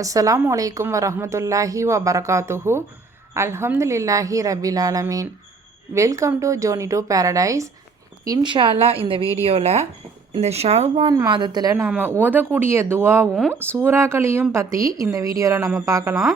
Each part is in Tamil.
அஸ்லாம் வலைக்கம் வரமத்துல்லாஹி வபரகாத்துஹு பரகாத்துஹு அல்ஹம்துலில்லாஹி ரபில் ஆலமீன் welcome to journey to paradise இன்ஷால்லா இந்த வீடியோவில் இந்த ஷவ்பான் மாதத்தில் நாம் ஓதக்கூடிய துவாவும் சூறாக்களையும் பற்றி இந்த வீடியோவில் நம்ம பார்க்கலாம்.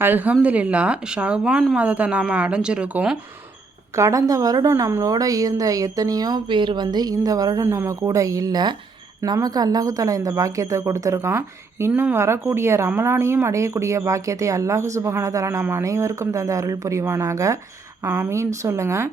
அல்ஹம்துலில்லா ஷவ்பான் மாதத்தை நாம் அடைஞ்சிருக்கோம். கடந்த வருடம் நம்மளோட இருந்த எத்தனையோ பேர் வந்து இந்த வருடம் நம்ம கூட இல்லை. நமக்கு அல்லாஹு இந்த பாக்கியத்தை கொடுத்துருக்கான். இன்னும் வரக்கூடிய ரமலானையும் அடையக்கூடிய பாக்கியத்தை அல்லாஹு சுஹஹான தலா நம் அனைவருக்கும் தந்த அருள் புரிவானாக ஆமீன். சொல்லுங்கள்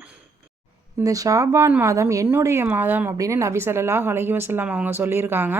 இந்த ஷாபான் மாதம் என்னுடைய மாதம் அப்படின்னு நபி சல்லாஹ் அலஹி வசல்லாம் அவங்க சொல்லியிருக்காங்க.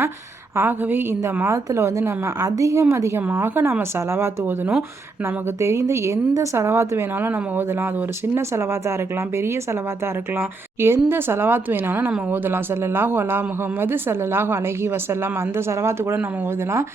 ஆகவே இந்த மாதத்தில் வந்து நம்ம அதிகம் அதிகமாக நம்ம செலவாத்து ஓதணும். நமக்கு தெரிந்த எந்த செலவாத்து வேணாலும் நம்ம ஓதலாம். அது ஒரு சின்ன செலவாத்தாக இருக்கலாம் பெரிய செலவாத்தாக இருக்கலாம். எந்த செலவாத்து வேணாலும் நம்ம ஓதலாம். செல்லலாஹு அலா முகமது செல்லலாஹு அலஹி வசல்லாம் அந்த செலவாத்து கூட நம்ம ஓதலாம்.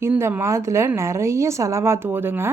இந்த மாதத்தில் நிறைய செலவாத்து ஓதுங்க.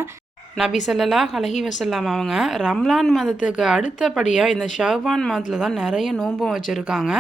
நபி சல்லா அலஹி வசல்லாம் அவங்க ரம்லான் மாதத்துக்கு அடுத்தபடியாக இந்த ஷவ்பான் மாதத்தில் தான் நிறைய நோன்பும் வச்சுருக்காங்க.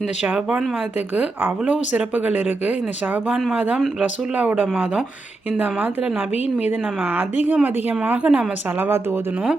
இந்த ஷவ்பான் மாதத்துக்கு அவ்வளோ சிறப்புகள் இருக்குது இந்த ஷஹ்பான் மாதம் ரசூல்லாவோட மாதம். இந்த மாதத்தில் நபியின் மீது நம்ம அதிகம் அதிகமாக நம்ம செலவாக ஓதணும்.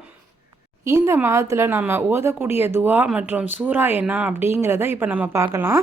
இந்த மாதத்தில் நம்ம ஓதக்கூடிய துவா மற்றும் சூறா என்ன அப்படிங்கிறத இப்போ நம்ம பார்க்கலாம்.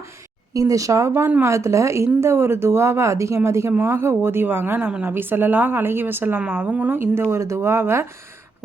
இந்த ஷாபான் மாதத்தில் இந்த ஒரு துவாவை அதிகம் அதிகமாக ஓதிவாங்க நம்ம நபி சொல்லலாக அழகி வசல்லாம் அவங்களும் இந்த ஒரு துவாவை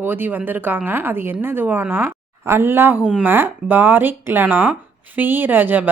ஓதி வந்திருக்காங்க. அது என்ன துவானா? அல்லாஹும்ம பாரிக் லனா ஃபீ ரஜப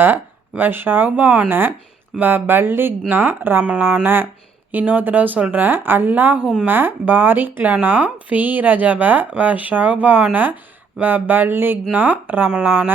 வ ஷாபான வ பல்லிக்னா ரமலான. இன்னொரு தடவை சொல்கிறேன் அல்லாஹும்ம பாரிக் லனா ஃபீ ரஜப வ ஷாபான வ பல்லிக்னா ரமலான.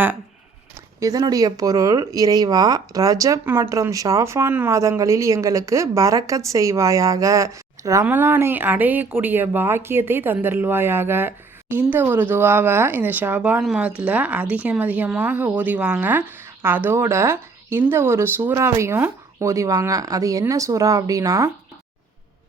இதனுடைய பொருள் இறைவா ரஜப் மற்றும் ஷாஃபான் மாதங்களில் எங்களுக்கு பரக்கத் செய்வாயாக. ரமலானை அடையக்கூடிய பாக்கியத்தை தந்தருள்வாயாக. இந்த ஒரு துவாவை இந்த ஷாபான் மாதத்தில் அதிகம் அதிகமாக ஓதிவாங்க. அதோட இந்த ஒரு சூறாவையும் ஓதிவாங்க. அது என்ன சூறா அப்படின்னா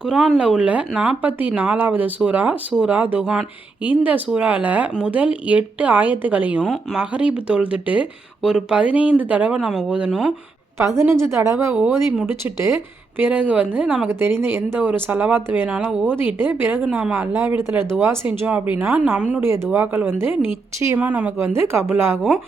குரானில் உள்ள நாற்பத்தி நாலாவது சூறா சூரா துகான் இந்த சூறாவில் முதல் எட்டு ஆயத்துகளையும் மஹரீப் தொழுதுட்டு ஒரு பதினைந்து தடவை நம்ம ஓதணும். பதினஞ்சு தடவை ஓதி முடிச்சுட்டு பிறகு வந்து நமக்கு தெரிந்த எந்த ஒரு செலவாத்து வேணாலும் ஓதிட்டு பிறகு நாம் அல்லாவிடத்தில் துவா செஞ்சோம் அப்படின்னா நம்மளுடைய துவாக்கள் வந்து நிச்சயமாக நமக்கு வந்து கபுலாகும்.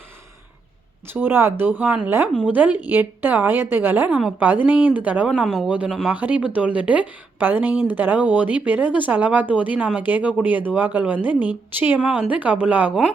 சூரா துஹானில் முதல் எட்டு ஆயத்துகளை நம்ம பதினைந்து தடவை நம்ம ஓதணும். மகரீபு தொழுதுட்டு பதினைந்து தடவை ஓதி பிறகு செலவாத்து ஓதி நாம் கேட்கக்கூடிய துவாக்கள் வந்து நிச்சயமாக வந்து கபுலாகும்.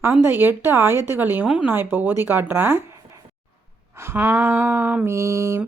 அந்த எட்டு ஆயத்துகளையும் நான் இப்போ ஓதி காட்டுறேன். ஹாமீம்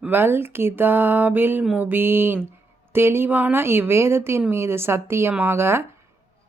வல் கிதாபில் முபீன். தெளிவான இவ்வேதத்தின் மீது சத்தியமாக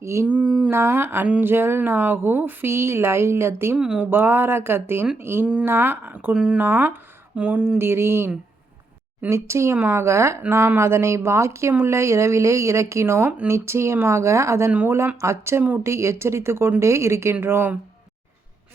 இன்னா அஞ்சல் நாகு ஃபி லைலத்தின் முபாரகத்தின் இன்னா குன்னா முந்திரீன். நிச்சயமாக நாம் அதனை பாக்கியமுள்ள இரவிலே இறக்கினோம். நிச்சயமாக அதன் மூலம் அச்சமூட்டி எச்சரித்து கொண்டே இருக்கின்றோம்.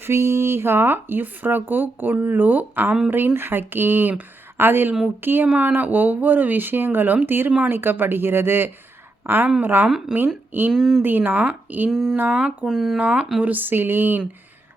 ஃபீஹா இஃப்ரகு குல்லு அம்ரின் ஹக்கீம் அதில் முக்கியமான ஒவ்வொரு விஷயங்களும் தீர்மானிக்கப்படுகிறது. அம்ரம் மின் இந்தினா இன்னா குன்னா முர்சிலீன்.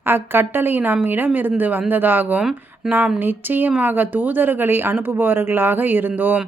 அக்கட்டளை நம்மிடமிருந்து வந்ததாகும். நாம் நிச்சயமாக தூதர்களை அனுப்புபவர்களாக இருந்தோம்.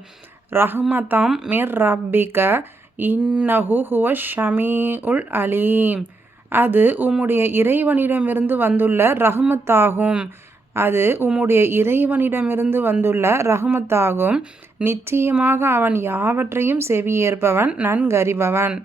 ரஹ்மதாம் மிர் ரப்பிக இன்னஹு ஹுவ ஷமீ உல் அலீம். அது உம்முடைய இறைவனிடமிருந்து வந்துள்ள ரஹ்மத்தாகும். அது உம்முடைய இறைவனிடமிருந்து வந்துள்ள ரஹமத்தாகும். நிச்சயமாக அவன் யாவற்றையும் செவியேற்பவன் நன்கறிபவன்.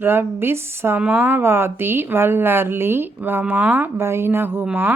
ரப்பிஸ் சமாவாதி வல்லர்லி வமா பைனஹுமா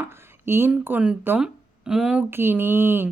இன் குன்தும் மூக்கினீன்.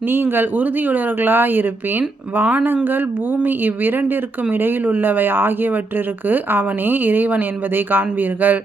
நீங்கள் உறுதியுள்ளவர்களாயிருப்பின் வானங்கள் பூமி இவ்விரண்டிற்கும் இடையில் உள்ளவை ஆகியவற்றிற்கு அவனே இறைவன் என்பதை காண்பீர்கள்.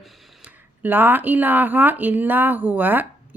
லா இலாஹா இல்லாஹுவ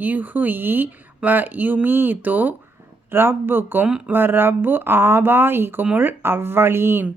யுஹுயி வ யுமீது ரப்புக்கும் வ ரப்பு ஆபாயிக்குமுல் அவ்வளீன்.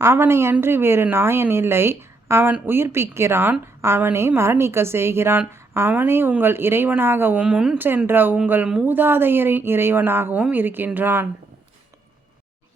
அவனை அன்றி வேறு நாயன் இல்லை. அவன் உயிர்ப்பிக்கிறான். அவனை மரணிக்க செய்கிறான். அவனே உங்கள் இறைவனாகவும் முன் சென்ற உங்கள் மூதாதையரின் இறைவனாகவும் இருக்கின்றான்.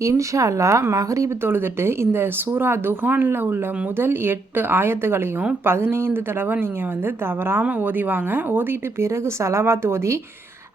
இன்ஷால்லா மஹரீப் தொழுதுட்டு இந்த சூரா துஹானில் உள்ள முதல் எட்டு ஆயத்துகளையும் பதினைந்து தடவை நீங்கள் வந்து தவறாமல் ஓதிவாங்க. ஓதிட்டு பிறகு சலவாத் ஓதி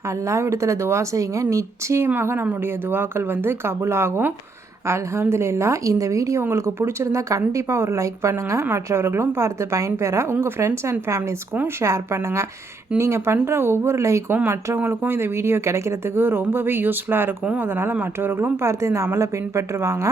அல்லாவிடத்தில் துவா செய்யுங்க. நிச்சயமாக நம்மளுடைய துவாக்கள் வந்து கபுலாகும். அல்ஹம்துலில்லா இந்த வீடியோ உங்களுக்கு பிடிச்சிருந்தா கண்டிப்பாக ஒரு லைக் பண்ணுங்கள் மற்றவர்களும் பார்த்து பயன்பெற உங்கள் ஃப்ரெண்ட்ஸ் அண்ட் ஃபேமிலிஸ்க்கும் ஷேர் பண்ணுங்கள் நீங்கள் பண்ணுற ஒவ்வொரு லைக்கும் மற்றவங்களுக்கும் இந்த வீடியோ கிடைக்கிறதுக்கு ரொம்பவே யூஸ்ஃபுல்லாக இருக்கும். அதனால் மற்றவர்களும் பார்த்து இந்த அமலை பின்பற்றுவாங்க.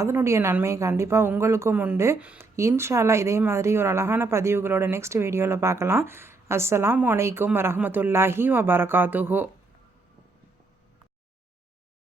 அதனுடைய நன்மை கண்டிப்பாக உங்களுக்கும் உண்டு. இன்ஷால்லா இதே மாதிரி ஒரு அழகான பதிவுகளோட நெக்ஸ்ட் வீடியோவில் பார்க்கலாம். அஸ்லாம் வலைக்கம் வரமத்துல்லாஹி வபரகாத்துஹோ.